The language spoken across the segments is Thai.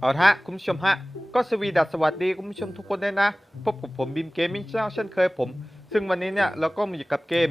เอาละฮะคุณผู้ชมฮะ ก็สวีดัสสวัสดีคุณผู้ชมทุกคนด้วยนะ พบกับผมบิมเกมมิ่งช n นลเช่นเคยผม ซึ่งวันนี้เนี่ยเราก็มาอยู่กับเกม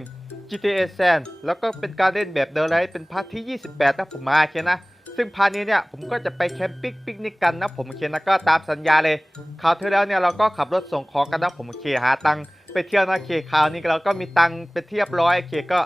GTA San แล้วก็เป็นการเล่นแบบเดลไลท์เป็นพาร์ทที่ 28 นะผมมาโอเคนะ ซึ่งพาร์ทนี้เนี่ยผมก็จะไปแคมปิ้งปิกนิกกันนะผมโอเคนะก็ตามสัญญาเลยคราวที่แล้วเนี่ยเราก็ขับรถส่งของกันนะผมโอเคหาตังค์ไปเที่ยวนะโอเคคราวนี้เราก็มีตังค์ไปเทียบร้อยโอเคก็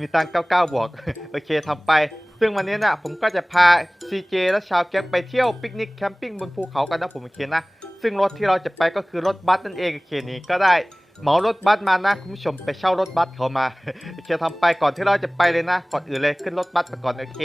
มีตังค์99บวกโอเคทำไป ซึ่งวันนี้นะผมก็จะพา CJ และชาวแก๊งไปเที่ยวปิกนิกแคมปิ้งบนภูเขากันนะผมโอเคนะ ซึ่งรถที่เราจะไปก็คือรถบัสนั่นเองโอเคนี้ก็ได้เหมารถบัสมานะคุณผู้ชมไปเช่ารถบัสเขามาโอเคทำไปก่อนที่เราจะไปเลยนะ ก่อนอื่นเลยขึ้นรถบัสไปก่อนโอเค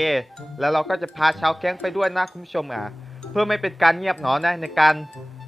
แล้วเราก็จะพาชาวแก๊งไปด้วยนะคุณผู้ชมอะเพื่อไม่เป็นการเงียบหงานะในการ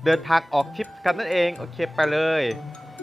เดินทางออกทริปกันนั่นเองโอเคไปเลย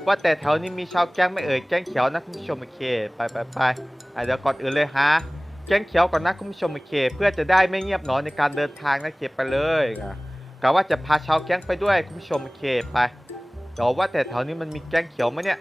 ว่าแต่แถวนี้มีชาวแก๊งไม่เอ่ยแก๊งเขียวนะคุณผู้ชมโอเค ไปไปไปเดี๋ยวก่อนอื่นเลยฮะ แก๊งเขียวก่อนนะคุณผู้ชมโอเค เพื่อจะได้ไม่เงียบเหงาในการเดินทางนะโอเคไปเลยอะกะว่าจะพาชาวแก๊งไปด้วยคุณผู้ชมโอเคไปเดี๋ยวว่าแต่แถวนี้มันมีแก๊งเขียวไหมเนี่ย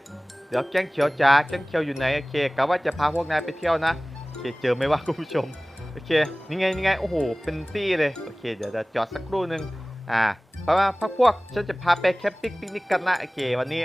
เดี๋ยวแก๊งเขียวจ้าแก๊งเขียวอยู่ไหนโอเคกะว่าจะพาพวกนายไปเที่ยวนะโอเคเจอไหมวะคุณผู้ชมโอเคนี่ไงนี่ไงโอ้โหเป็นตี้เลยโอเคเดี๋ยวจะจอดสักครู่หนึ่งอ่าเพราะว่าพักพวกฉันจะพาไปแคมปิ้งปิกนิกกันนะโอเควันนี้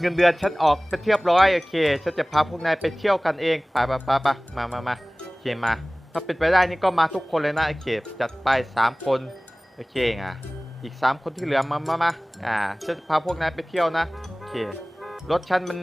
เงินเดือนฉันออกไปเทียบร้อยโอเคฉันจะพาพวกนายไปเที่ยวกันเองไปไปไปไปมามามาโอ เคมา ถ้าเป็นไปได้นี่ก็มาทุกคนเลยนะโอเคจัดไป 3 คนโอเคอะอีก 3 คนที่เหลือมามามาอ่าฉันจะพาพวกนายไปเที่ยวนะโอเครถฉันมัน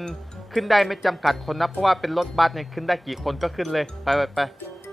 ขึ้นได้ไม่จำกัดคนนะเพราะว่าเป็นรถบัสเนี่ยขึ้นได้กี่คนก็ขึ้นเลยไปไปไป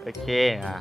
โอเคอ่า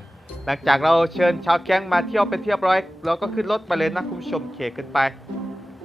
หลังจากเราเชิญชาวแก๊งมาเที่ยวไปเที่ยวร้อยเราก็ขึ้นรถไปเลยนะคุณผู้ชมเคขึ้นไป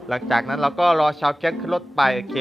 หลังจากนั้นเราก็รอชาวแก๊งขึ้นรถไปโอเค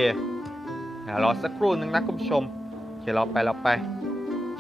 รอสักครู่หนึ่งนะคุณผู้ชมโอเคเราไปเราไป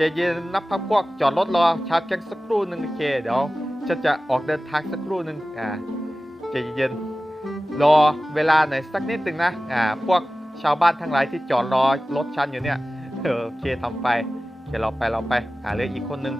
จเย็นนับพักพวกจอดรถรอชาวแก๊งสักครู่หนึ่งโอเคเดี๋ยวฉันจะออกเดินทางสักครู่หนึ่งอ่าใจเย็นรอเวลาหน่อยสักนิดหนึ่งนะอ่าพวกชาวบ้านทั้งหลายที่จอดรอรถฉันอยู่เนี่ยโอเคทำไปโอเคเราไปเราไปหาเหลืออีกคนนึง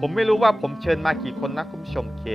ผมไม่รู้ว่าผมเชิญมากี่คนนะคุณผู้ชมโอเค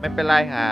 ไม่เป็นไรอ่า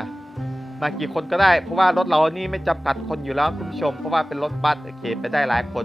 มากี่คนก็ได้ เพราะว่ารถเรานี่ไม่จำกัดคนอยู่แล้วคุณผู้ชม เพราะว่าเป็นรถบัสโอเค ไปได้หลายคน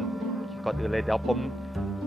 ก่อนอื่นเลยเดี๋ยวผม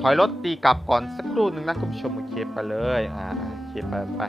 ถอยรถตีกลับก่อนสักครู่หนึ่งนะคุณผู้ชมโอเคไปเลยอ่าโอเคไปไป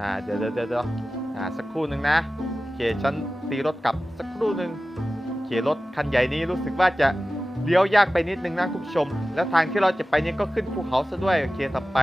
อ่าเดี๋ยวเดี๋ยวเดี๋ยวอ่าสักครู่หนึ่งนะโอเคฉันตีรถกลับสักครู่หนึ่งโอเครถคันใหญ่นี้รู้สึกว่าจะเลี้ยวยากไปนิดนึงนะคุณผู้ชม และทางที่เราจะไปนี่ก็ขึ้นภูเขาซะด้วยโอเคต่อไป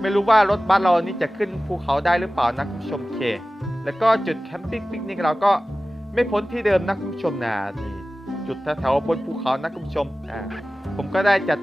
ไม่รู้ว่ารถบัสเรานี่จะขึ้นภูเขาได้หรือเปล่านะคุณผู้ชมเค แล้วก็จุดแคมปิ้งปิกนิกเราก็ไม่พ้นที่เดิมนะคุณผู้ชมนะนี่จุดแถวๆบนภูเขานะคุณผู้ชมอ่าผมก็ได้จัด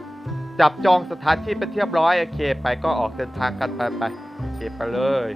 จับจองสถานที่ไปเรียบร้อยโอเค ไปก็ออกเดินทางกันไปไปโอเคไปเลย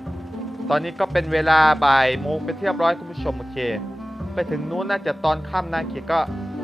ตอนนี้ก็เป็นเวลาบ่ายโมงไปเรียบร้อยคุณผู้ชมโอเค ไปถึงนู้นน่าจะตอนค่ำนะโอเคก็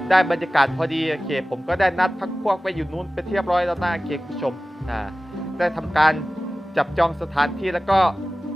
ได้บรรยากาศพอดีโอเค ผมก็ได้นัดพักพวกไปอยู่นู้นไปเรียบร้อยแล้วนะโอเคคุณผู้ชมอ่าได้ทำการจับจองสถานที่แล้วก็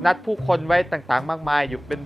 นัดผู้คนไว้ต่างๆ มากมายอยู่เป็น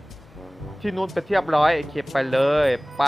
ที่นู้นไปเทียบร้อยโอเคไปเลยไป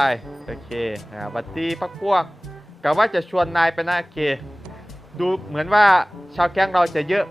โอเคอ่าบัตตี้พักพวกกะว่าจะชวนนายไปนะโอเค ดูเหมือนว่าชาวแก๊งเราจะเยอะ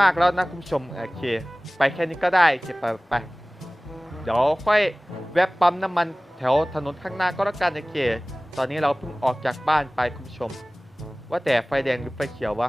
มากแล้วนะคุณผู้ชมโอเค ไปแค่นี้ก็ได้โอเคไปไปเดี๋ยวค่อยแวะปั๊มน้ำมันแถวถนนข้างหน้าก็แล้วกันโอเค ตอนนี้เราเพิ่งออกจากบ้านไปคุณผู้ชม ว่าแต่ไฟแดงหรือไฟเขียววะ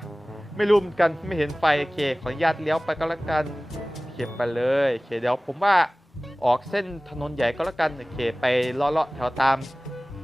ไม่รู้เหมือนกันไม่เห็นไฟโอเค ขออนุญาตเลี้ยวไปก็แล้วกันโอเคไปเลยโอเคเดี๋ยวผมว่าออกเส้นถนนใหญ่ก็แล้วกันโอเค ไปเลาะๆแถวตาม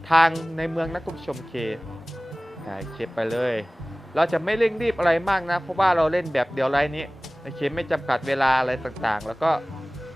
ทางในเมืองนะคุณผู้ชมโอเคโอเคไปเลย เราจะไม่เร่งรีบอะไรมากนะ เพราะว่าเราเล่นแบบเดียวไรนี้โอเคไม่จำกัดเวลาอะไรต่างๆ แล้วก็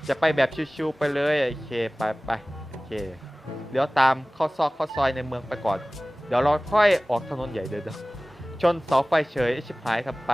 จะไปแบบชิวๆไปเลยโอเคไปไปโอเคเลี้ยวตามข้าซอกข้าซอยในเมืองไปก่อน เดี๋ยวเราค่อยออกถนนใหญ่เดี๋ยวชนเสาไฟเฉยชิบหายทำไป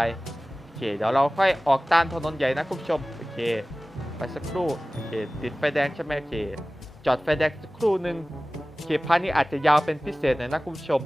โอเคเดี๋ยวเราค่อยออกตามถนนใหญ่นะคุณผู้ชมโอเค ไปสักครู่โอเคติดไฟแดงใช่ไหมโอเคจอดไฟแดงสักครู่หนึ่งโอเคพานี้อาจจะยาวเป็นพิเศษหน่อยนะคุณผู้ชม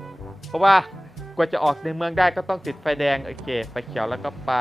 เพราะว่า ว่าจะออกในเมืองได้ก็ต้องติดไฟแดงโอเคไฟเขียวแล้วก็ไป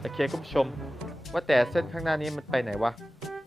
โอเคคุณผู้ชม ว่าแต่เส้นข้างหน้านี้มันไปไหนวะ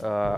เออ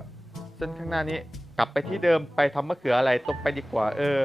เส้นข้างหน้านี้กลับไปที่เดิมไปทำมะเขืออะไรตรงไปดีกว่า เออ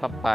ทำไป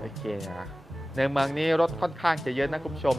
โอเคนะในเมืองนี้รถค่อนข้างจะเยอะนะคุณผู้ชม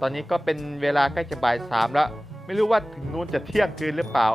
ตอนนี้ก็เป็นเวลาใกล้จะบ่ายสามแล้ว ไม่รู้ว่าถึงนู้นจะเที่ยงคืนหรือเปล่า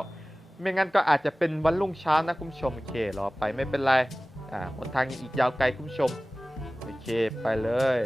ไม่งั้นก็อาจจะเป็นวันรุ่งเช้านะคุณผู้ชมโอเครอไปไม่เป็นไรอ่าหนทางอีกยาวไกลคุณผู้ชม โอเคไปเลย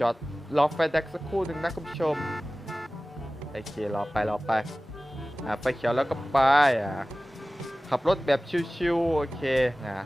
จอดรอไฟแดงสักครู่หนึ่งนะคุณผู้ชม โอเครอไปรอไป อ่าไฟเขียวแล้วก็ไปอ่าขับรถแบบชิวๆโอเคอ่า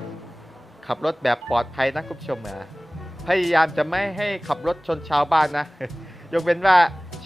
ขับรถแบบปลอดภัยนะคุณผู้ชมอ่าพยายามจะไม่ให้ขับรถชนชาวบ้านนะยกเว้นว่า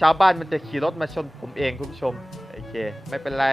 ชาวบ้านมันจะขี่รถมาชนผมเองคุณผู้ชมโอเค ไม่เป็นไร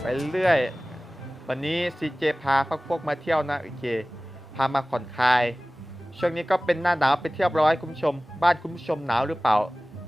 ไปเรื่อย วันนี้ซีเจพาพักพวกมาเที่ยวนะโอเค พามาผ่อนคลาย ช่วงนี้ก็เป็นหน้าหนาวไปเที่ยวร้อยคุณผู้ชม บ้านคุณผู้ชมหนาวหรือเปล่า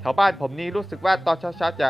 แถวบ้านผมนี่รู้สึกว่าตอนเช้าๆจะ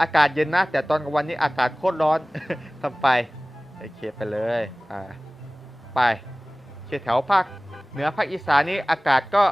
อากาศเย็นนะ แต่ตอนกลางวันนี้อากาศโคตรร้อนทำไปโอเคไปเลยอ่าไปโอเคแถวภาคเหนือภาคอีสานนี่อากาศก็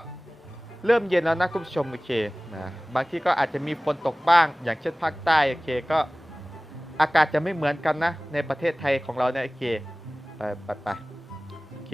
เริ่มเย็นแล้วนะคุณผู้ชมโอเคนะบางที่ก็อาจจะมีฝนตกบ้าง อย่างเช่นภาคใต้โอเคก็อากาศจะไม่เหมือนกันนะ ในประเทศไทยของเราเนี่ยโอเคไปไปไปโอเค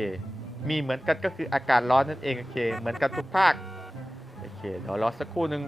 มีเหมือนกันก็คืออากาศร้อนนั่นเองโอเค เหมือนกันทุกภาคโอเคเดี๋ยวรอสักครู่หนึ่ง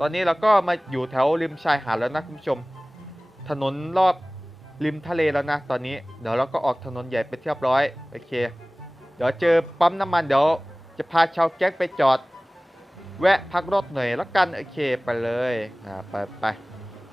ตอนนี้เราก็มาอยู่แถวริมชายหาดแล้วนะคุณผู้ชม ถนนรอบริมทะเลแล้วนะตอนนี้เดี๋ยวเราก็ออกถนนใหญ่ไปเรียบร้อยโอเค เดี๋ยวเจอปั๊มน้ำมันเดี๋ยวจะพาชาวแก๊งไปจอด แวะพักรถหน่อยแล้วกันโอเคไปเลยอ่าไปไป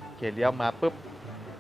โอเคเลี้ยวมาปุ๊บ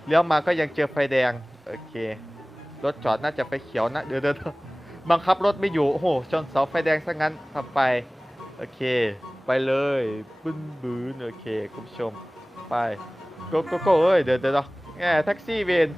เลี้ยวมาก็ยังเจอไฟแดงโอเครถจอดน่าจะไฟเขียวนะเดี๋ยวเดี๋ยวเดี๋ยว บังคับรถไม่อยู่ โอ้โห ชนเสาไฟแดงซะงั้นทำไป โอเค ไปเลยบึ้นบืนโอเค คุณผู้ชม ไปโกโกโกเอ้ย เดี๋ยวเดี๋ยวแหมแท็กซี่เวน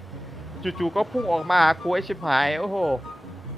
จู่ๆก็พุ่งออกมาครูไอชิบหาย โอ้โห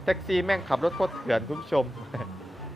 แท็กซี่แม่งขับรถโคตรเถื่อนคุณผู้ชม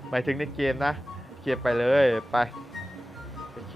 หมายถึงในเกมนะ เกมไปเลย ไป โอเค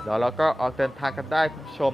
เดี๋ยวเราก็ออกเดินทางกันได้คุณผู้ชม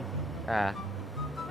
อ่า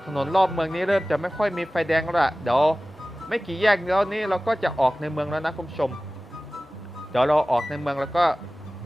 ถนนรอบเมืองนี้เริ่มจะไม่ค่อยมีไฟแดงแล้วละเดี๋ยว ไม่กี่แยกแล้วนี้เราก็จะออกในเมืองแล้วนะคุณผู้ชม เดี๋ยวเราออกในเมืองแล้วก็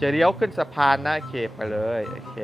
จะเลี้ยวขึ้นสะพานนะโอเคไปเลยโอเค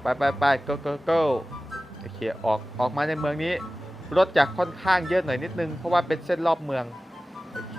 ไปไปไป go go go โอเคออกออกมาในเมืองนี้รถจะค่อนข้างเยอะหน่อยนิดนึง เพราะว่าเป็นเส้นรอบเมืองโอเค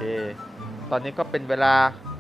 ตอนนี้ก็เป็นเวลา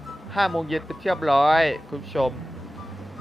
5โมงเย็นไปเทียบร้อยคุณผู้ชม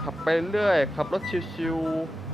ขับไปเรื่อยขับรถชิว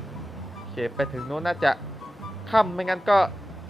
ๆโอเคไปถึงโน้นน่าจะค่ำไม่งั้นก็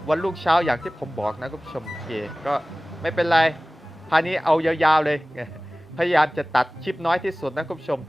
วันรุ่งเช้าอย่างที่ผมบอกนะคุณผู้ชมโอเคก็ไม่เป็นไรพานี้เอายาวๆเลย พยายามจะตัดคลิปน้อยที่สุดนะคุณผู้ชม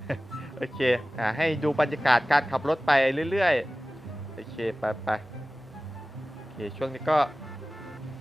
โอเคอ่าให้ดูบรรยากาศการขับรถไปเรื่อยๆโอเคไปไปโอเคช่วงนี้ก็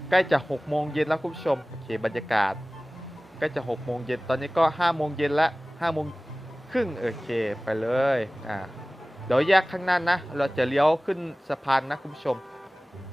ใกล้จะ6โมงเย็นแล้วคุณผู้ชมโอเคบรรยากาศใกล้จะ6โมงเย็นตอนนี้ก็5โมงเย็นละ5โมงครึ่งโอเคไปเลยอ่าเดี๋ยวแยกข้างหน้านะ เราจะเลี้ยวขึ้นสะพานนะคุณผู้ชม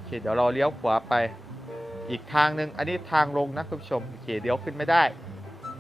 เคเดี๋ยวเราเลี้ยวขวาไป อีกทางหนึ่งอันนี้ทางลงนะคุณผู้ชมโอเคเลี้ยวขึ้นไม่ได้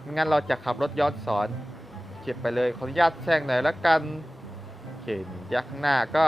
ไม่งั้นเราจะขับรถย้อนสอนเก็บไปเลยขออนุญาตแซงหน่อยละกันโอเคนี่ยักข้างหน้าก็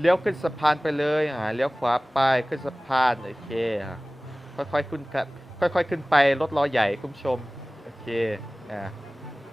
เลี้ยวขึ้นสะพานไปเลยอ่าเลี้ยวขวาไปขึ้นสะพานโอเคอะค่อยๆขึ้นครับค่อยๆขึ้นไปรถล้อใหญ่คุณผู้ชมโอเคอ่า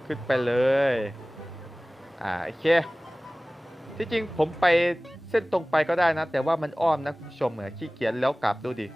ขึ้นไปเลยอ่าโอเคที่จริงผมไป เส้นตรงไปก็ได้นะ แต่ว่ามันอ้อมนะคุณผู้ชมเหมือนขี้เกียจแล้วกลับดูดิ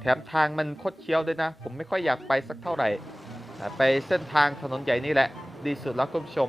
แถมทางมันคดเคี้ยวด้วยนะ ผมไม่ค่อยอยากไปสักเท่าไหร่อ่ไปเส้นทางถนนใหญ่นี่แหละ ดีสุดแล้วคุณผู้ชม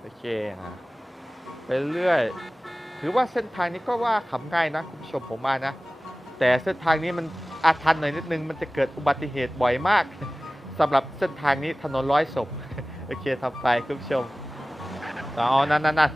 โอเคนะไปเรื่อย ถือว่าเส้นทางนี้ก็ว่าขับง่ายนะคุณผู้ชมผมว่านะ แต่เส้นทางนี้มันอาถรรพ์หน่อยนิดนึง มันจะเกิดอุบัติเหตุบ่อยมากสำหรับเส้นทางนี้ถนนร้อยศพโอเคทำไปคุณผู้ชมอ๋อนั่นนั่นนั่น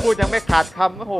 พูดยังไม่ขาดคำโอ้โห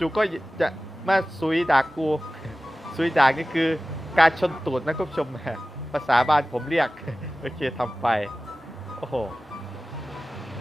จู่ๆก็จะมาซุยดากกูซุยดากนี่คือการชนตูดนะคุณผู้ชมภาษาบ้านผมเรียกโอเคทำไปโอ้โห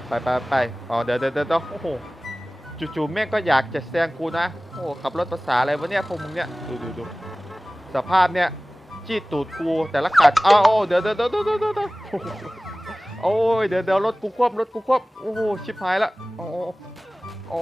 ไปไปไปอ๋อเดี๋ยวเดี๋ยวเดี๋ยวโอ้โหจู่ๆแม่ก็อยากจะแซงกูนะโอ้ขับรถภาษาอะไรวะเนี่ยพวกมึงเนี่ยดูดูดูสภาพเนี่ยจี้ตูดกูแต่ละขัดอ้าวโอ้เดี๋ยวเดี๋ยวเดี๋ยวเดี๋ยวเดี๋ยวเดี๋ยวโอ้ยเดี๋ยวเดี๋ยวรถกูควบรถกูควบโอ้โหชิบหายละโอ้โหโอ้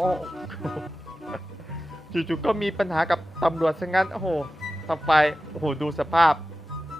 จู่ๆก็มีปัญหากับตำรวจซะงั้น โอ้โหทำไปโอ้โห ดูสภาพ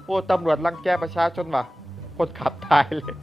โอ้ตำรวจรังแกประชาชนว่ะ คนขับตายเลย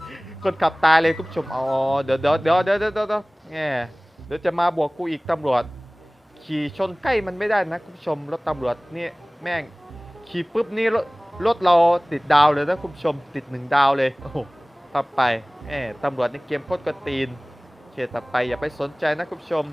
คนขับตายเลยคุณผู้ชมอ๋อเดี๋ยวเดี๋ยวเดี๋ยวเดี๋ยวเดี๋ยวเดี๋ยวแง่เดี๋ยวจะมาบวกกูอีกตำรวจ ขี่ชนใกล้มันไม่ได้นะคุณผู้ชม รถตำรวจนี่แม่ง ขี่ปุ๊บนี่รถรถเราติดดาวเลยนะคุณผู้ชม ติดหนึ่งดาวเลย โอ้โหทำไปแหมตำรวจในเกมโคตรกระตีนโอเคต่อไปอย่าไปสนใจนะคุณผู้ชม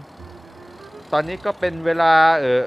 ตอนนี้ก็เป็นเวลาเออ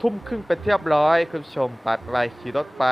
ทุ่มครึ่งไปเทียบร้อยคุณผู้ชมปัดไปขี่รถไป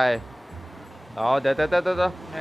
อ๋อเดี๋ยวเดี๋ยวเดี๋ยวเดี๋ยวแหม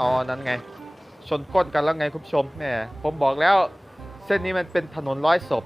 อ๋อนั่นไง ชนก้นกันแล้วไงคุณผู้ชมแหมผมบอกแล้วเส้นนี้มันเป็นถนนร้อยศพ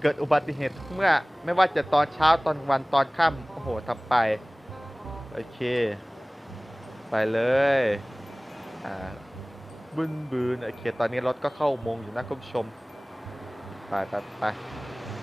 เกิดอุบัติเหตุเมื่อไม่ว่าจะตอนเช้าตอนวันตอนค่ำโอ้โหทำไป โอเค ไปเลยอ่าบึนบืนโอเค ตอนนี้รถก็เข้าอุโมงค์อยู่นะคุณผู้ชม ไปไปไป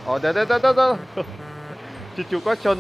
อ๋อเดี๋ยวเดี๋ยวเดี๋ยวจู่ๆก็ชน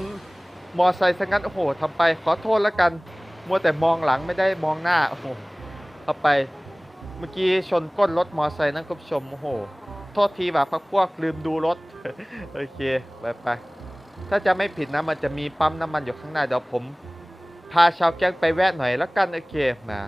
มอไซค์ซะงั้นโอ้โหทำไปขอโทษแล้วกันมัวแต่มองหลังไม่ได้มองหน้าโอ้โหเข้าไป เมื่อกี้ชนก้นรถมอไซค์นะคุณผู้ชมโอ้โห โทษทีแบบพักพวกลืมดูรถโอเคไปไปถ้าจะไม่ผิดนะมันจะมีปั๊มน้ำมันอยู่ข้างหน้าเดี๋ยวผม พาชาวแก๊งไปแวะหน่อยแล้วกันโอเคมา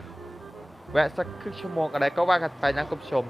แวะสักครึ่งชั่วโมงอะไรก็ว่ากันไปนะคุณผู้ชม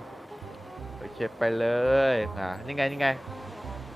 เคไปเลยอ่านี่ไงนี่ไง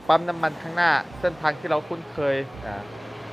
ปั๊มน้ำมันข้างหน้า เส้นทางที่เราคุ้นเคยอ่า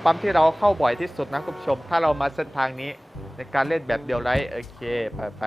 ปั๊มที่เราเข้าบ่อยที่สุดนะคุณผู้ชม ถ้าเรามาเส้นทางนี้ในการเล่นแบบเดียวไรโอเคไปไป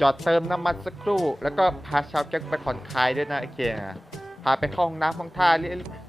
จอดเติมน้ำมันสักครู่ แล้วก็พาชาวแก๊งไปผ่อนคลายด้วยนะโอเคอะพาไปเข้าห้องน้ำห้องท่าย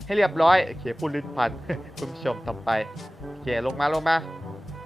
ให้เรียบร้อยโอเคพูดลิ้นพันคุณผู้ชมทำไปโอเคลงมาลงมา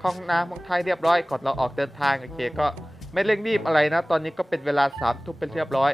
ข้าห้องน้ำห้องไทยเรียบร้อยก่อนเราออกเดินทางโอเคก็ไม่เร่งรีบอะไรนะ ตอนนี้ก็เป็นเวลาสามทุ่มเป็นเรียบร้อย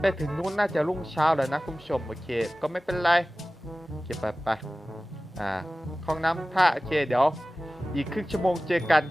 ไปถึงนู้นน่าจะรุ่งเช้าแล้วนะคุณผู้ชมโอเค ก็ไม่เป็นไรโอเคไปไปอ่าห้องน้ำท่าโอเคเดี๋ยว อีกครึ่งชั่วโมงเจอกัน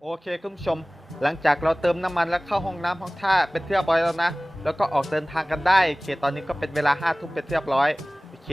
โอเคคุณผู้ชม หลังจากเราเติมน้ำมันแล้วเข้าห้องน้ำห้องท่าเป็นเรียบร้อยแล้วนะ แล้วก็ออกเดินทางกันได้โอเค ตอนนี้ก็เป็นเวลาห้าทุ่มเป็นเรียบร้อยโอเค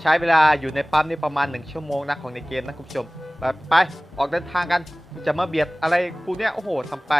ใช้เวลาอยู่ในปั๊มนี่ประมาณ 1 ชั่วโมงนะของในเกมนะคุณผู้ชมไปไปออกเดินทางกันจะมาเบียดอะไรกูเนี่ยโอ้โหทำไป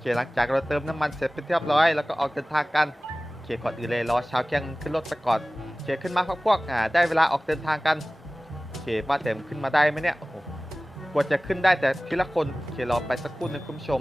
เคหลังจากเราเติมน้ำมันเสร็จเป็นที่เรียบร้อยแล้วก็ออกเดินทางกันเคก่อนอื่นเลยรอเช้าแกงขึ้นรถไปก่อนเคขึ้นมาพวกพวกอ่าได้เวลาออกเดินทางกันเคว่าแต่มันขึ้นมาได้ไหมเนี่ยโอ้โหกว่าจะขึ้นได้แต่ทีละคนเครอไปสักครู่หนึงคุณผู้ชม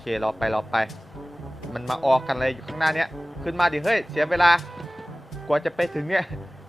เครอไปรอไป มันมาออกกันเลยอยู่ข้างหน้าเนี้ยขึ้นมาดิเฮ้ยเสียเวลากว่าจะไปถึงเนี่ย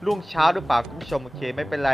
รุ่งเช้าหรือเปล่าคุณผู้ชมโอเคไม่เป็นไร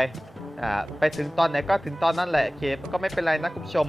อ่าไปถึงตอนไหนก็ถึงตอนนั้นแหละเคก็ไม่เป็นไรนะคุณผู้ชม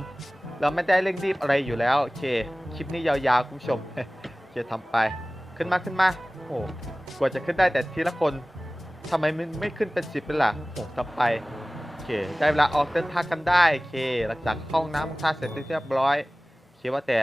เราไม่ได้เร่งรีบอะไรอยู่แล้วโอเค คลิปนี้ยาวๆคุณผู้ชมโอเคทำไป ขึ้นมาขึ้นมาโอ้กว่าจะขึ้นได้แต่ทีละคนทำไมมันไม่ขึ้นเป็นสิบเป็นล่ะโอ้ทำไปโอเค ได้เวลาออกเดินทางกันได้โอเค หลังจากเข้าห้องน้ำห้องท่าเสร็จเรียบร้อยโอเคว่าแต่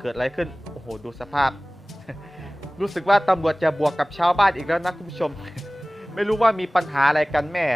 เกิดอะไรขึ้นโอ้โหดูสภาพ รู้สึกว่าตำรวจจะบวกกับชาวบ้านอีกแล้วนะคุณผู้ชม ไม่รู้ว่ามีปัญหาอะไรกันแม่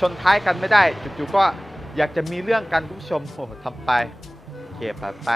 ชนท้ายกันไม่ได้จู่ๆก็ อยากจะมีเรื่องกันคุณผู้ชมโอ้โหทำไปโอเคไปไป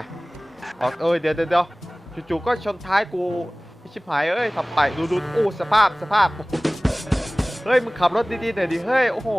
ออกเอ้ยเดี๋ยวเดี๋ยวเดี๋ยวจู่ๆก็ชนท้ายกูชิบหายเอ้ยทำไปดูดูโอ้สภาพสภาพเฮ้ยมึงขับรถดีๆหน่อยดิเฮ้ยโอ้โห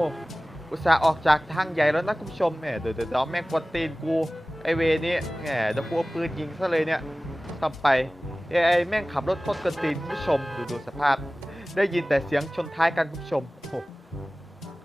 อุตส่าห์ออกจากทางใหญ่แล้วนะคุณผู้ชมแหมเดี๋ยวเดี๋ยวเดี๋ยวแม่งกวนตีนกูไอเวนี้แหมเดี๋ยวกูเอาปืนยิงซะเลยเนี่ยทำไปไอไอแม่งขับรถโคตรกวนตีนคุณผู้ชมดูดูสภาพ ได้ยินแต่เสียงชนท้ายกันคุณผู้ชมโอ้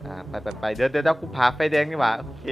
อ่าไปไปไปเดี๋ยวเดี๋ยวกูผ่าไฟแดงนี่หว่าโอเค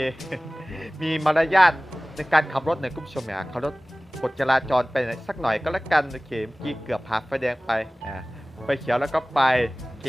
มีมารยาทในการขับรถหน่อยคุณผู้ชมอย่าขับรถกฎจราจรไปหน่อยสักหน่อยก็แล้วกันโอเคเมื่อกี้เกือบผ่าไฟแดงไปอ่าไฟเขียวแล้วก็ไปโอเค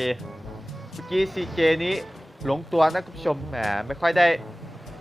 เมื่อกี้ซีเจนี้หลงตัวนะคุณผู้ชมแหมไม่ค่อยได้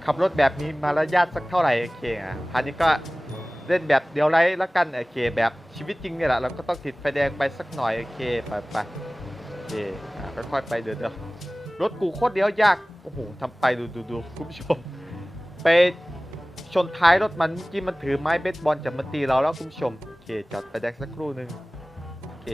ขับรถแบบมีมารยาทสักเท่าไหร่โอเคอะพันนี้ก็เล่นแบบเดียวไรแล้วกันโอเคแบบชีวิตจริงเนี่ยแหละเราก็ต้องติดไฟแดงไปสักหน่อยโอเคไปไปโอเคอะค่อยๆไปเดี๋ยวเดี๋ยว รถกูโคตรเลี้ยวยาก โอ้โหทำไปดูดูดูคุณผู้ชม ไปชนท้ายรถมันเมื่อกี้มันถือไม้เบสบอลจะมาตีเราแล้วคุณผู้ชม โอเค จอดไฟแดงสักครู่นึง โอเค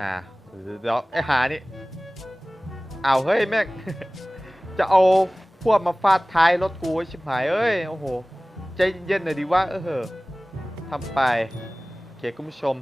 อ่าเดี๋ยวไอ้หานี่เอาเฮ้ยแม่งจะเอาพวกมาฟาดท้ายรถกูชิบหายเอ้ย โอ้โห ใจเย็นๆหน่อยดีว่า เออทำไปโอเคคุณผู้ชม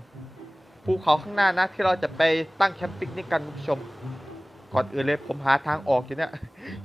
ภูเขาข้างหน้านะที่เราจะไปตั้งแคมปิ้งนี่กันคุณผู้ชม ก่อนอื่นเลยผมหาทางออกอยู่เนี่ย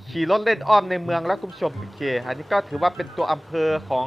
ขี่รถเล่นอ้อมในเมืองแล้วคุณผู้ชมโอเคอันนี้ก็ถือว่าเป็นตัวอำเภอของ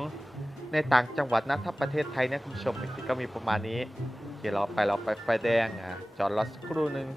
ในต่างจังหวัดนะถ้าประเทศไทยเนี่ยคุณผู้ชมโอเคก็มีประมาณนี้โอเคเราไปเราไปไฟแดงอะจอดรอสักครู่หนึ่ง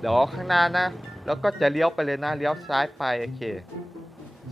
เดี๋ยวข้างหน้านะ แล้วก็จะเลี้ยวไปเลยนะเลี้ยวซ้ายไปโอเค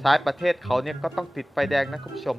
ซ้ายประเทศเขาเนี่ยก็ต้องติดไฟแดงนะคุณผู้ชม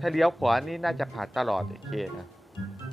ถ้าเลี้ยวขวานี่น่าจะผ่านตลอดโอเคนะ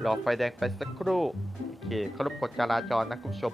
รอไฟแดงไปสักครู่โอเคเคารพกฎจราจรนะคุณผู้ชม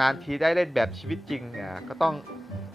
นานๆทีได้เล่นแบบชีวิตจริงอะก็ต้อง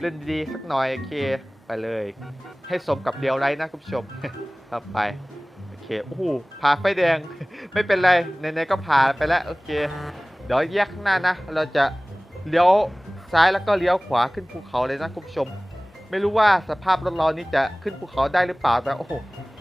เล่นดีๆสักหน่อยโอเคไปเลย ให้สมกับเดียวไรนะคุณผู้ชมต่อไปโอเคโอ้โหผ่าไฟแดง ไม่เป็นไรไหนๆก็ผ่าไปแล้วโอเค เดี๋ยวแยกข้างหน้านะ เราจะเลี้ยวซ้ายแล้วก็เลี้ยวขวาขึ้นภูเขาเลยนะคุณผู้ชม ไม่รู้ว่าสภาพรถเรานี่จะขึ้นภูเขาได้หรือเปล่าแต่โอ้โห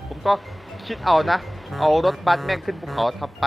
ผมก็คิดเอานะ เอารถบัสแม่งขึ้นภูเขาทำไป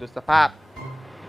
ดูสภาพ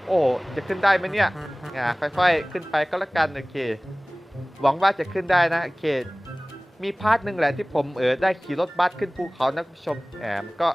โอ้จะขึ้นได้ไหมเนี่ยอ่าค่อยๆ ขึ้นไปก็แล้วกันโอเค หวังว่าจะขึ้นได้นะโอเค มีพาร์ทหนึ่งแหละที่ผมเออได้ขี่รถบัสขึ้นภูเขานะคุณผู้ชมแอมก็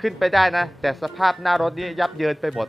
ขึ้นไปได้นะ แต่สภาพหน้ารถนี่ยับเยินไปหมด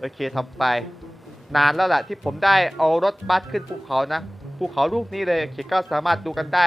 โอเคทำไป นานแล้วแหละที่ผมได้เอารถบัสขึ้นภูเขานะภูเขาลูกนี้เลยโอเคก็สามารถดูกันได้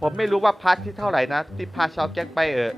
ผมไม่รู้ว่าพาร์ทที่เท่าไหร่นะ ที่พาชาวแก๊งไปเออ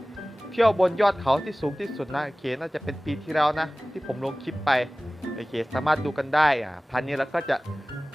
เที่ยวบนยอดเขาที่สูงที่สุดนะโอเคน่าจะเป็นปีที่แล้วนะ ที่ผมลงคลิปไป โอเค สามารถดูกันได้อ่าพันนี้แล้วก็จะ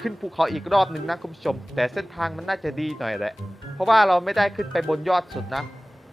ขึ้นภูเขาอีกรอบหนึ่งนะคุณผู้ชม แต่เส้นทางมันน่าจะดีหน่อยแหละ เพราะว่าเราไม่ได้ขึ้นไปบนยอดสุดนะ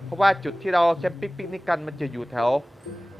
เพราะว่าจุดที่เราแคมปิ้งปิกนิกกันมันจะอยู่แถว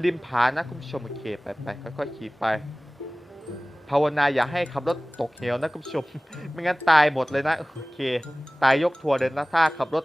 ริมผานะคุณผู้ชมโอเคไปไปค่อยๆขี่ไป ภาวนาอย่าให้ขับรถตกเหวนะคุณผู้ชม ไม่งั้นตายหมดเลยนะโอเค ตายยกทัวร์เลยนะถ้าขับรถ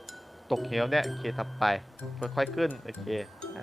ตกเหวเนี่ยโอเคทำไป ค่อยๆขึ้นโอเคอ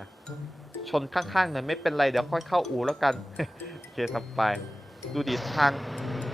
ชนข้างๆหน่อยไม่เป็นไรเดี๋ยวค่อยเข้าอู่แล้วกัน เคทำไป ดูดิทาง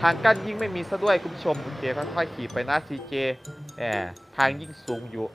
ทางกั้นยิ่งไม่มีซะด้วยคุณผู้ชมโอเคค่อยๆขี่ไปนะ CJ แหมทางยิ่งสูงอยู่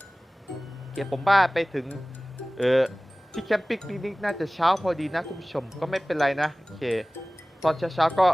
โอเคผมว่าไปถึงเออที่แคมปิ้งปิกนิกน่าจะเช้าพอดีนะคุณผู้ชมก็ไม่เป็นไรนะโอเค ตอนเช้าๆก็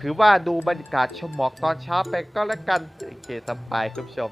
ถือว่าดูบรรยากาศชมหมอกตอนเช้าไปก็แล้วกันโอเคทำไปคุณผู้ชม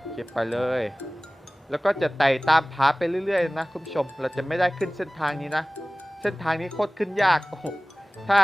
โอเคไปเลย แล้วก็จะไต่ตามผาไปเรื่อยๆนะคุณผู้ชม เราจะไม่ได้ขึ้นเส้นทางนี้นะ เส้นทางนี้โคตรขึ้นยากโอ้ ถ้า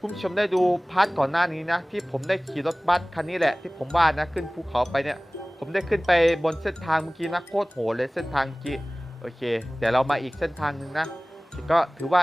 คุณผู้ชมได้ดูพาร์ทก่อนหน้านี้นะ ที่ผมได้ขี่รถบัสคันนี้แหละ ที่ผมว่านะขึ้นภูเขาไปเนี่ย ผมได้ขึ้นไปบนเส้นทางเมื่อกี้นะโคตรโหดเลยเส้นทางเมื่อกี้โอเคเดี๋ยวเรามาอีกเส้นทางหนึ่งนะก็ถือว่า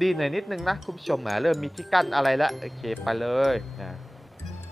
ดีหน่อยนิดนึงนะคุณผู้ชมแหมเริ่มมีที่กั้นอะไรแล้วโอเคไปเลยนะ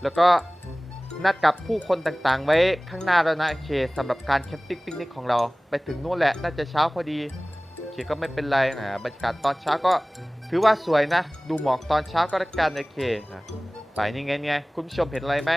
แล้วก็นัดกับผู้คนต่างๆ ไว้ข้างหน้าแล้วนะโอเคสำหรับการแคมปิ้งปิกนิกของเราไปถึงนู่นแหละน่าจะเช้าพอดีโอเคก็ไม่เป็นไรอ่าบรรยากาศตอนเช้าก็ ถือว่าสวยนะ ดูหมอกตอนเช้าก็แล้วกันโอเคนะไปนี่ไงเนี่ยคุณผู้ชมเห็นอะไรไหม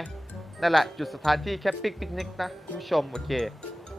นั่นแหละจุดสถานที่แคมปิ้งปิกนิกนะคุณผู้ชมโอเค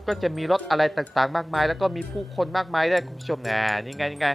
ก็จะมีรถอะไรต่างๆ มากมาย แล้วก็มีผู้คนมากมายด้วยคุณผู้ชมนะนี่ไงนี่ไง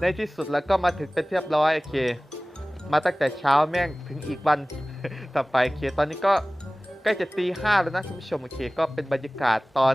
ในที่สุดแล้วก็มาถึงเป็นเรียบร้อยโอเค มาตั้งแต่เช้าแม่งถึงอีกวันต่อไปโอเค ตอนนี้ก็ใกล้จะตีห้าแล้วนะคุณผู้ชมโอเค ก็เป็นบรรยากาศตอน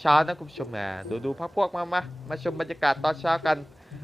เช้านะคุณผู้ชมนะดูดูพักพวกมามามาชมบรรยากาศตอนเช้ากัน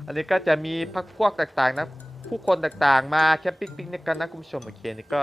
อันนี้ก็จะมีพักพวกต่างๆนะผู้คนต่างๆ มาแคมปิ้งปิ้งกันนะคุณผู้ชมโอเคนี่ก็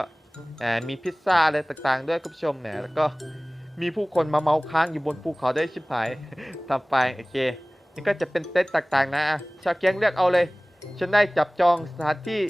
มีพิซซ่าอะไรต่างๆ ด้วยคุณผู้ชมแหมแล้วก็มีผู้คนมาเมาค้างอยู่บนภูเขาได้ชิบหายทำไปโอเค นี่ก็จะเป็นเต็นท์ต่างๆนะอะชาวเกียงเลือกเอาเลย ฉันได้จับจองสถานที่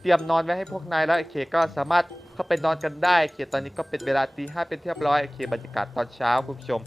เตรียมนอนไว้ให้พวกนายแล้วโอเค ก็สามารถเข้าไปนอนกันได้โอเคตอนนี้ก็เป็นเวลาตีห้าเป็นที่เรียบร้อยโอเคบรรยากาศตอนเช้าคุณผู้ชม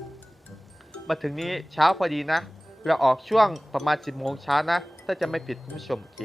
มาถึงนี้เช้าพอดีนะ เราออกช่วงประมาณ 10โมงเช้านะ ถ้าจะไม่ผิดคุณผู้ชมโอเค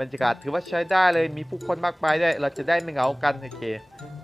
บรรยากาศถือว่าใช้ได้เลยมีผู้คนมากมายด้วยเราจะได้ไม่เหงากันโอเค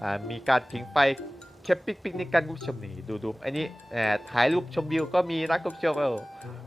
อ่ามีการผิงไฟแคมปิ้งปิกนิกกันคุณผู้ชมนี่ดูดูอ้นี่แอบถ่ายรูปชมวิวก็มีนะคุณผู้ชมเออ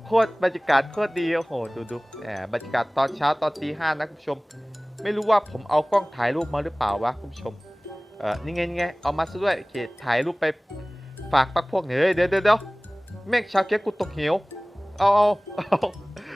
โคตรบรรยากาศโคตรดีโอ้โหดูดูแอบบรรยากาศตอนเช้าตอนตีห้านะคุณผู้ชม ไม่รู้ว่าผมเอากล้องถ่ายรูปมาหรือเปล่าวะคุณผู้ชมเออนี่ไงนี่ไงเอามาซะด้วยโอเคถ่ายรูปไปฝากปักพวกเนี่ยเฮ้ยเดี๋ยวเดี๋ยวเดี๋ยวแม่งชาวเก๊กกูตกเหว เอาเอาเอา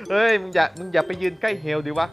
เฮ้ย มึงอย่า มึงอย่าไปยืนใกล้เหวดิวะ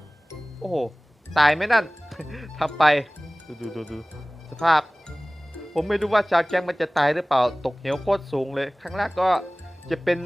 โอ้โห ตายไหมนั่นทำไป ดูดูดูดูสภาพ ผมไม่รู้ว่าชาวแก๊งมันจะตายหรือเปล่า ตกเหวโคตรสูงเลยข้งล่างก็จะเป็น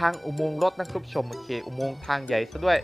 ทางอุโมงค์รถนะคุณผู้ชม โอเค อุโมงค์ทางใหญ่ซะด้วย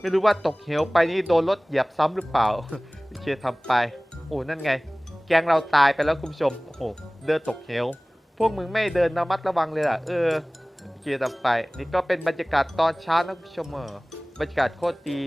ไม่รู้ว่าตกเหวไปนี่โดนรถเหยียบซ้ำหรือเปล่า โอเคทำไป โอ้ นั่นไง แก๊งเราตายไปแล้วคุณผู้ชม โอ้โห เดินตกเหว พวกมึงไม่เดินระมัดระวังเลยล่ะ เออ คทำไป นี่ก็เป็นบรรยากาศตอนเช้านะคุณผู้ชมเออบรรยากาศโคตรดี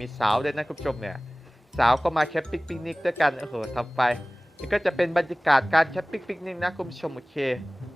มีสาวด้วยนะคุณผู้ชมเนี่ยสาวก็มาแคมปิ้งปิกนิกด้วยกันโอ้โหทำไปนี่ก็จะเป็นบรรยากาศการแคมปิ้งปิกนิกนะคุณผู้ชมโอเค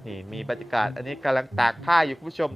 นี่มีบรรยากาศอันนี้กำลังตากผ้าอยู่คุณผู้ชม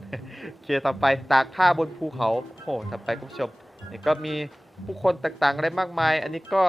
โอเคทำไปตากผ้าบนภูเขาโอ้โหทำไปคุณผู้ชมนี่ก็มีผู้คนต่างๆอะไรมากมาย อันนี้ก็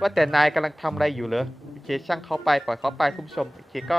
ว่าแต่นายกำลังทำอะไรอยู่เหรอโอเคช่างเขาไปปล่อยเขาไปคุณผู้ชมโอเคก็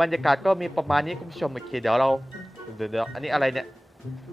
บรรยากาศก็มีประมาณนี้คุณผู้ชมโอเคเดี๋ยวเราเดี๋ยวเดี๋ยวอันนี้อะไรเนี่ย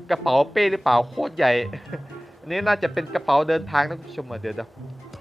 กระเป๋าเป้หรือเปล่าโคตรใหญ่ อันนี้น่าจะเป็นกระเป๋าเดินทางนะคุณผู้ชมอะเดี๋ยวเดี๋ยว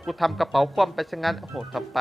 กูทำกระเป๋าคว่ำไปซะงั้นโอ้โหทำไป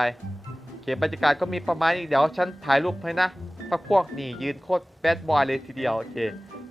โอเคบรรยากาศก็มีประมาณนี้เดี๋ยวฉันถ่ายรูปให้นะพักพวกนี่ยืนโคตรแบดบอยเลยทีเดียวโอเค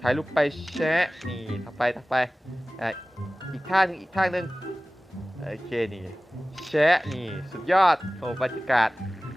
ถ่ายรูปไปแชะนี่ทำไปทำไปอะอีกท่านึงอีกท่าหนึงโอเคนี่แชะนี่สุดยอดโอ้บรรยากาศ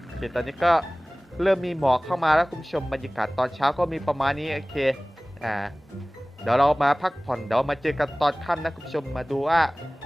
โอเคตอนนี้ก็ เริ่มมีหมอกเข้ามาแล้วคุณผู้ชมบรรยากาศตอนเช้าก็มีประมาณนี้โอเคอ่าเดี๋ยวเรามาพักผ่อนเดี๋ยวมาเจอกันตอนค่ำนะคุณผู้ชมมาดูว่า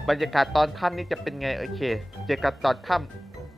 บรรยากาศตอนค่ำนี้จะเป็นไงโอเค เจอกันตอนค่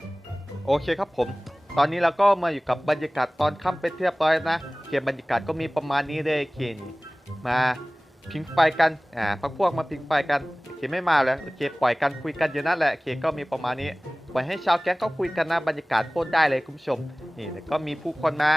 ำโอเคครับผม ตอนนี้เราก็มาอยู่กับบรรยากาศตอนค่ำไปนที่เรียบร้อยนะโอเคบรรยากาศก็มีประมาณนี้เลยโอเคนี่มาพิงไฟกันอ่าพักพวกมาพิงไฟกันโอเคไม่มาแล้วโอเคปล่อยกันคุยกันอยู่นั่นแหละโอเคก็มีประมาณนี้ ปล่อยให้ชาวแก๊งก็คุยกันนะบรรยากาศโคตรได้เลยคุณผู้ชม นี่แล้วก็มีผู้คนมา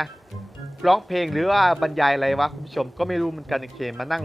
ร้องเพลงหรือว่าบรรยายอะไรวะคุณผู้ชมก็ไม่รู้เหมือนกันโอเคมานั่ง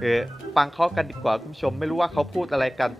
เออฟังเขากันดีกว่าคุณผู้ชม ไม่รู้ว่าเขาพูดอะไรกัน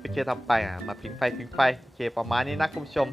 โอเคทำไปอะมาพิงไฟพิงไฟโอเคประมาณนี้นะคุณผู้ชม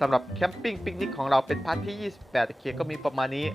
สำหรับแคมปิ้งปิกนิกของเราเป็นพาร์ทที่ 28โอเคก็มีประมาณนี้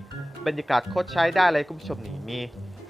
บรรยากาศโคตรใช้ได้เลยคุณผู้ชมนี่มี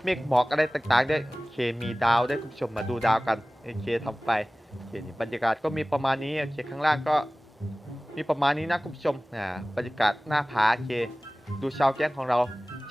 เมฆหมอกอะไรต่างๆด้วยโอเคมีดาวด้วยคุณผู้ชมมาดูดาวกันโอเคทำไป โอเคนี่บรรยากาศก็มีประมาณนี้โอเคข้างล่างก็มีประมาณนี้นะคุณผู้ชมอ่าบรรยากาศหน้าผาโอเค ดูชาวแก๊งของเรา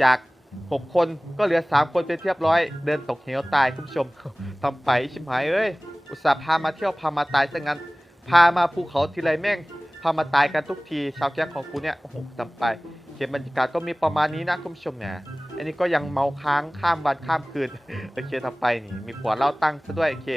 จาก 6 คนก็เหลือ 3 คนเป็นเรียบร้อย เดินตกเหวตายคุณผู้ชมทำไปชิมหายเอ้ยอุตส่าห์พามาเที่ยวพามาตายซะงั้น พามาภูเขาทีไรแม่งพามาตายกันทุกทีชาวแก๊งของกูเนี่ยโอ้โหทำไปเขียนบรรยากาศก็มีประมาณนี้นะคุณผู้ชมเนี่ย อันนี้ก็ยังเมาค้างข้ามวันข้ามคืนโอเคทำไปนี่มีขวดเหล้าตั้งซะด้วยโอเค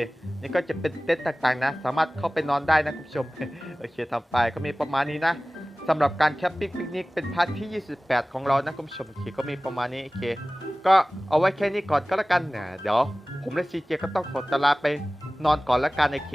นี่ก็จะเป็นเต็นท์ต่างๆนะ สามารถเข้าไปนอนได้นะคุณผู้ชมโอเคทำไปก็มีประมาณนี้นะสำหรับการแคมปิ้งปิกนิกเป็นพาร์ทที่ 28 ของเรานะคุณผู้ชมโอเคก็มีประมาณนี้โอเค ก็เอาไว้แค่นี้ก่อนก็แล้วกันนะเดี๋ยวผมและซีเจก็ต้องขอตลาไปนอนก่อนแล้วกันโอเค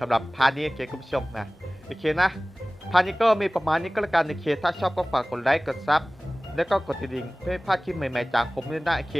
สำหรับพาร์ทนี้โอเคคุณผู้ชมนะโอเคนะพาร์ทนี้ก็มีประมาณนี้ก็แล้วกันโอเค ถ้าชอบก็ฝากกดไลค์กดซับ แล้วก็กดกระดิ่งเพื่อไม่พลาดคลิปใหม่ๆจากผมด้วยนะโอเค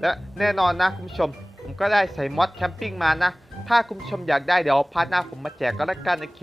และแน่นอนนะคุณผู้ชม ผมก็ได้ใส่มอดแคมปิ้งมานะ ถ้าคุณผู้ชมอยากได้เดี๋ยวพาร์ทหน้าผมมาแจกก็แล้วกันโอเค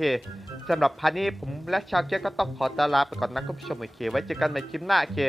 สำหรับพาร์ทนี้ผมและชาวเจ๊ก็ต้องขอตวลาไปก่อนนะคุณผู้ชมโอเค ไว้เจอกันใหม่คลิปหน้าโอเค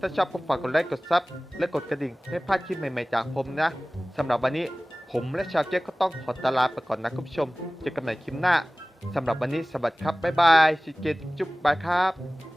ถ้าชอบก็ฝากกดไลค์กดซับและกดกระดิ่งให้พลาดคลิปใหม่ๆจากผมนะสำหรับวันนี้ผมและชาวเจ๊ก็ต้องขอตวลาไปก่อนนะคุณผู้ชมเจอกันใหม่คลิปหน้าสำหรับวันนี้สวัสดีครับบ๊ายบายชิเกตจุ๊บบายครับ